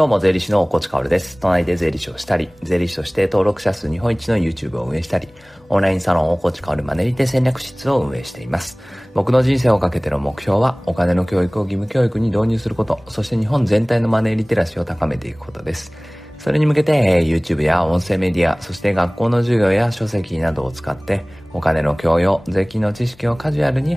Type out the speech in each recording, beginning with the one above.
どうも、税理士のコチカオルです。都内で税理士をしたり、税理士として登録者数日本一の YouTube を運営したり、オンラインサロンをコチカオルマネリテ戦略室を運営しています。僕の人生をかけての目標は、お金の教育を義務教育に導入すること、そして日本全体のマネーリテラシーを高めていくことです。それに向けて、YouTube や音声メディア、そして学校の授業や書籍などを使って、お金の教養、税金の知識をカジュアルに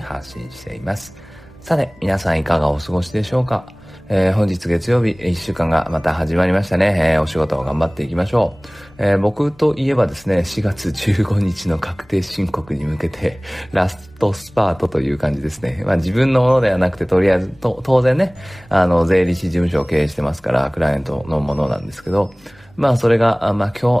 発信しています。さて、皆さんいかがお過ごしでしょうか？えー、本日月曜日、一週間がまた始まりましたね。えー、お仕事を頑張っていきましょう。えー、僕といえばですね、4月15日の確定申告に向けて、ラストスパートという感じですね。まあ自分のものではなくて、とりあえず、当然ね、あの、税理士事務所を経営してますから、クライアントのものなんですけど、まあそれが、まあ今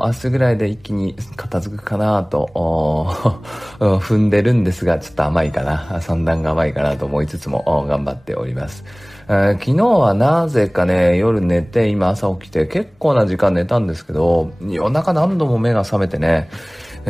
日明日ぐらいで一気に片付くかなと、踏んでるんですが、ちょっと甘いかな。三段が甘いかなと思いつつも頑張っております。えー、昨日はなぜかね、夜寝て、今朝起きて、結構な時間寝たんですけど、夜中何度も目が覚めてね、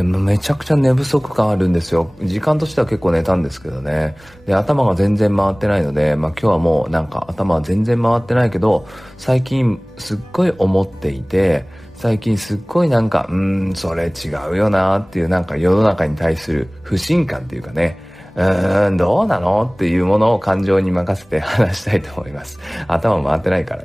めちゃくちゃ寝不足感あるんですよ。時間としては結構寝たんですけどね。で、頭が全然回ってないので、まあ今日はもうなんか頭は全然回ってないけど、最近すっごい思っていて、最近すっごいなんか、うん、それ違うよなっていうなんか世の中に対する不信感っていうかね、うーん、どうなの？っていうものを感情に任せて話したいと思います。頭回ってないから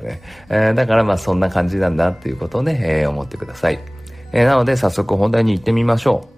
ね。えー、だからまあそんな感じなんだっていうことをね、えー、思ってください。えー、なので早速本題に行ってみましょ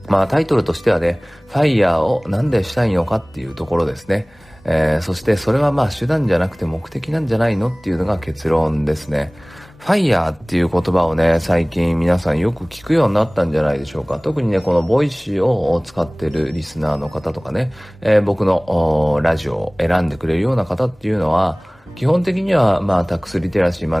う。まあタイトルとしてはね、 FIREをなんでしたいのかっていうところですね。えー、そしてそれはまあ手段じゃなくて目的なんじゃないのっていうのが結論ですね。 FIREっていう言葉をね、最近皆さんよく聞くようになったんじゃないでしょうか。特にね、この Voicy を使ってるリスナーの方とかね、えー、僕のラジオを選んでくれるような方っていうのは、基本的には、まあ、タックスリテラシー、マ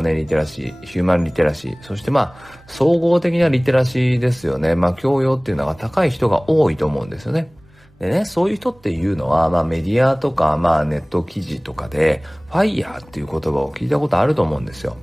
ネーリテラシー、ヒューマンリテラシー、そしてまあ、総合的なリテラシーですよね。まあ、教養っていうのが高い人が多いと思うんですよね。でね、そういう人っていうのは、まあメディアとか、まあネット記事とかで、 FIREっていう言葉を聞いたことあると思うんですよ。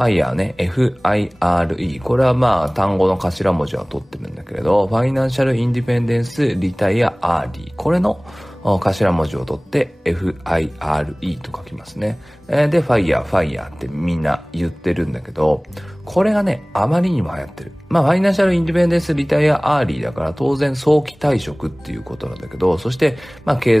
ファイヤーね、F-I-R-E。これはまあ単語の頭文字は取ってるんだけれど、 Financial Independence Retire Early。これの頭文字を取って FIRE と書きますね。で、ファイヤー、ファイヤーってみんな言ってるんだけど、これがね、あまりにも流行ってる。まあ、ファイナンシャルインディペンデンスリタイアアーリーだから当然早期退職っていうことなんだけど、そして、まあ、経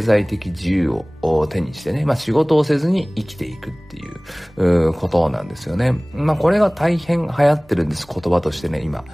済的自由を手にしてね、まあ、仕事をせずに生きていくっていうことなんですよね。まあ、これが大変流行ってるんです、言葉としてね、今。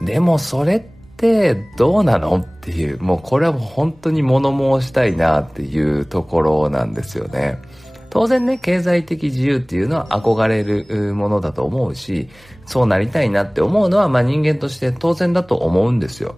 でも、それってってどうなのっていう、もうこれはもう本当に物申したいなっていうところなんですよね。当然ね、経済的自由っていうのは憧れるものだと思うし、そうなりたいなって思うのは、まあ人間として当然だと思うんですよ。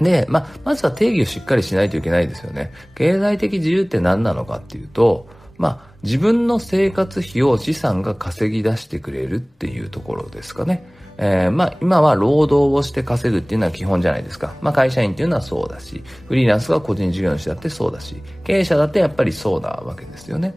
で、まあ、まずは定義をしっかりしないといけないですよね。経済的自由って何なのかっていうと、まあ、自分の生活費を資産が稼ぎ出してくれるっていうところですかね。えー、まあ、今は労働をして稼ぐっていうのは基本じゃないですか。まあ、会社員っていうのはそうだし、フリーランスが個人事業主だってそうだし、経営者だってやっぱりそうなわけですよね。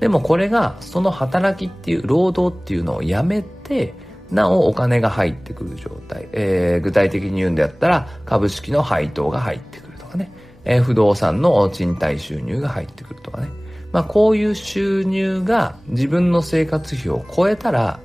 でもこれが、その働きっていう、労働っていうのをやめて、なおお金が入ってくる状態。えー、具体的に言うんであったら、株式の配当が入ってくるとかね。えー、不動産の賃貸収入が入ってくるとかね。まあ、こういう収入が自分の生活費を超えたら、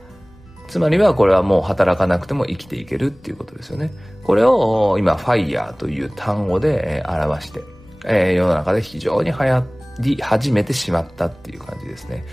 つまりはこれはもう働かなくても生きていけるっていうことですよね。これを今、ファイヤーという単語で表して、えー、世の中で非常に流行っり始めてしまったっていう感じですね。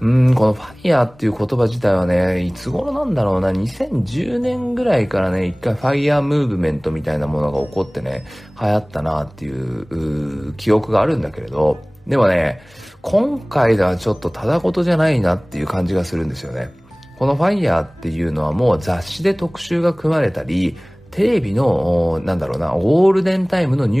うん、このファイヤーっていう言葉自体はね、いつ頃なんだろうな、2010年ぐらいからね、一回ファイヤームーブメントみたいなものが起こってね、流行ったなっていう記憶があるんだけれど、でもね、今回ではちょっとただ事じゃないなっていう感じがするんですよね。このファイヤーっていうのはもう雑誌で特集が組まれたり、テレビの、なんだろうな、ゴールデンタイムのニ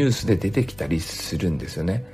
ュースで出てきたりするんですよね。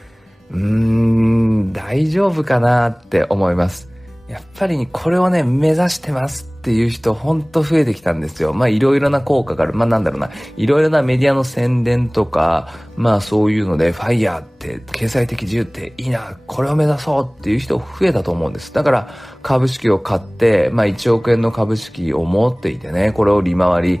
うーん、大丈夫かなって思います。やっぱりこれをね、目指してますっていう人ほんと増えてきたんですよ。まあいろいろな効果がある。まあなんだろうな。いろいろなメディアの宣伝とか、まあそういうので、ファイヤーって経済的自由っていいな、これを目指そうっていう人増えたと思うんです。だから株式を買って、まあ1億円の株式を持っていてね、これを利回り、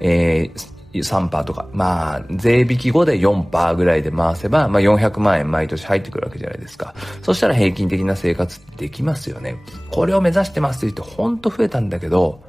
えー3%とか、まあ、税引き後で4%ぐらいで回せば、まあ400万円毎年入ってくるわけじゃないですか。そしたら平均的な生活できますよね。これを目指してますって言って本当増えたんだけど、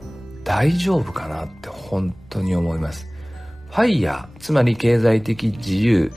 大丈夫かなって本当に思います。ファイヤー、つまり経済的自由、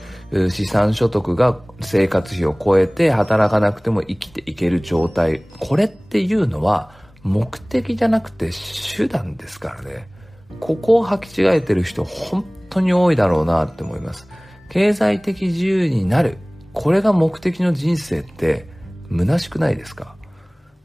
資産所得が生活費を超えて働かなくても生きていける状態。これっていうのは目的じゃなくて手段ですからね。ここを履き違えてる人本当に多いだろうなって思います。経済的自由になる。これが目的の人生って虚しくないですか？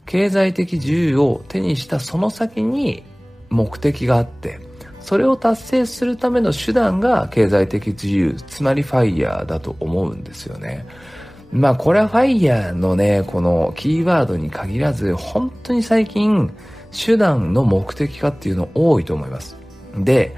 経済的自由を手にしたその先に目的があって、それを達成するための手段が経済的自由、つまりファイヤーだと思うんですよね。まあこれはファイヤーのね、このキーワードに限らず、本当に最近、手段の目的化っていうの多いと思います。で、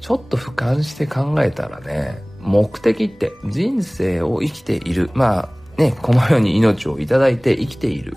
ちょっと俯瞰して考えたらね、目的って人生を生きている。まあね、このように命をいただいて生きている。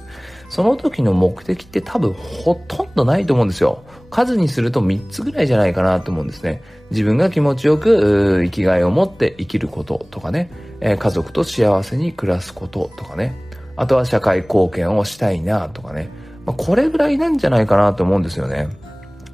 その時の目的って多分ほとんどないと思うんですよ。数にすると3つぐらいじゃないかなと思うんですね。自分が気持ちよく生きがいを持って生きることとかね、え、家族と幸せに暮らすこととかね、あとは社会貢献をしたいなとかね、まあ、これぐらいなんじゃないかなと思うんですよね。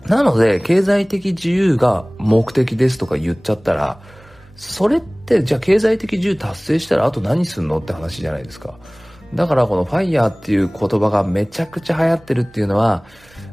なので、経済的自由が目的ですとか言っちゃったら、それって、じゃあ経済的自由達成したらあと何すんのって話じゃないですか。だからこのファイヤーっていう言葉がめちゃくちゃ流行ってるっていうのは、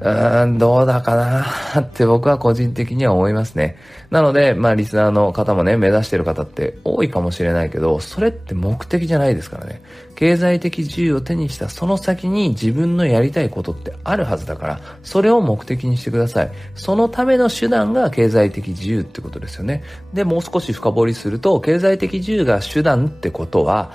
うーん、どうだかなって僕は個人的には思いますね。なので、まあリスナーの方もね、目指してる方って多いかもしれないけど、それって目的じゃないですからね。経済的自由を手にしたその先に自分のやりたいことってあるはずだから、それを目的にしてください。そのための手段が経済的自由ってことですよね。で、もう少し深掘りすると、経済的自由が手段ってことは、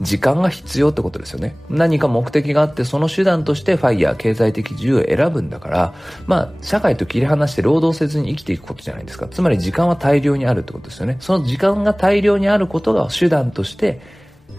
時間が必要ってことですよね。何か目的があって、その手段としてファイヤー、経済的自由を選ぶんだから、まあ、社会と切り離して労働せずに生きていくことじゃないですか。つまり時間は大量にあるってことですよね。その時間が大量にあることが手段として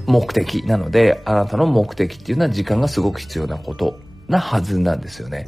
目的なので、あなたの目的っていうのは時間がすごく必要なことなはずなんですよね。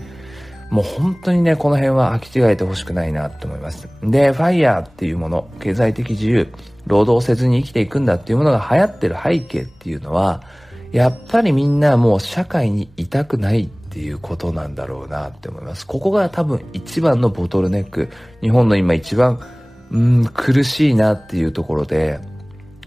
もう本当にね、この辺は履き違えてほしくないなと思います。で、ファイヤーっていうもの、経済的自由、労働せずに生きていくんだっていうものが流行ってる背景っていうのは、やっぱりみんなもう社会にいたくないっていうことなんだろうなって思います。ここが多分一番のボトルネック。日本の今一番、うん、苦しいなっていうところで、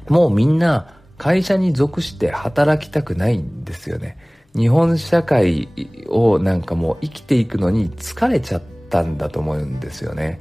もうみんな会社に属して働きたくないんですよね。日本社会をなんかもう生きていくのに疲れちゃったんだと思うんですよね。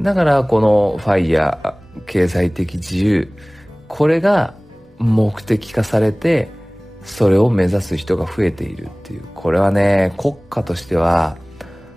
だからこのファイヤー、経済的自由、これが目的化されて、それを目指す人が増えているっていう。これはね、国家としては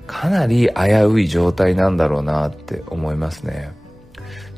かなり危うい状態なんだろうなって思いますね。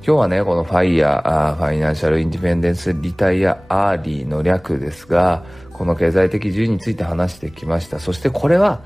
今日はね、このファイヤー、ファイナンシャルインディペンデンスリタイアアーリーの略ですが、この経済的自由について話してきました。そしてこれは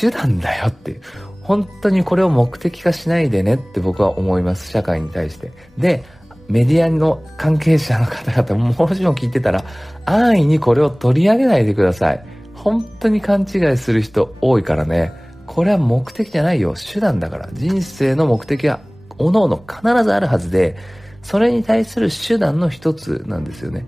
手段だよって。本当にこれを目的化しないでねって僕は思います。社会に対して。で、メディアの関係者の方々ももしも聞いてたら、安易にこれを取り上げないでください。本当に勘違いする人多いからね。これは目的じゃないよ。手段だから。人生の目的は各々必ずあるはずで、それに対する手段の一つなんですよね。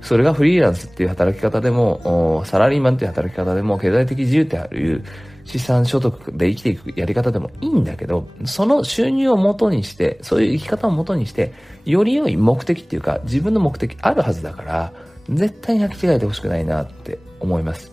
それがフリーランスっていう働き方でも、サラリーマンっていう働き方でも、経済的自由っていう資産所得で生きていくやり方でもいいんだけど、その収入を元にして、そういう生き方を元にして、より良い目的っていうか、自分の目的あるはずだから、絶対に履き違えてほしくないなって思います。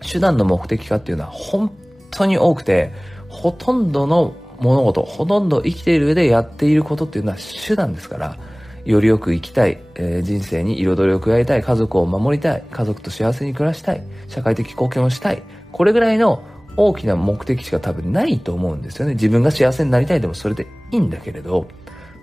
手段の目的化っていうのは本当に多くて、ほとんどの物事、ほとんど生きている上でやっていることっていうのは手段ですから、よりよく生きたい、えー、人生に彩りを加えたい、家族を守りたい、家族と幸せに暮らしたい、社会的貢献をしたい、これぐらいの大きな目的しか多分ないと思うんですよね。自分が幸せになりたいでもそれでいいんだけれど、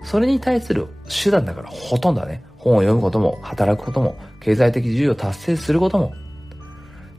それに対する手段だからほとんどはね、本を読むことも、働くことも、経済的自由を達成することも、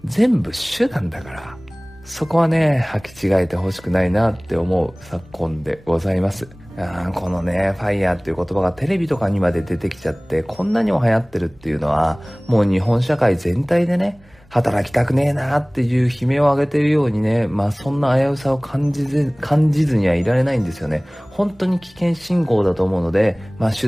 全部手段だから、そこはね、履き違えてほしくないなって思う昨今でございます。あこのね、ファイヤーっていう言葉がテレビとかにまで出てきちゃって、こんなにも流行ってるっていうのは、もう日本社会全体でね、働きたくねえなっていう悲鳴を上げてるようにね、まあそんな危うさを感じず、感じずにはいられないんですよね。本当に危険信号だと思うので、まあ手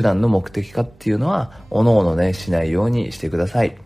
段の目的化っていうのは、おのおのね、しないようにしてください。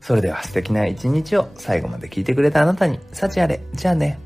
それでは素敵な一日を最後まで聞いてくれたあなたに、幸あれ。じゃあね。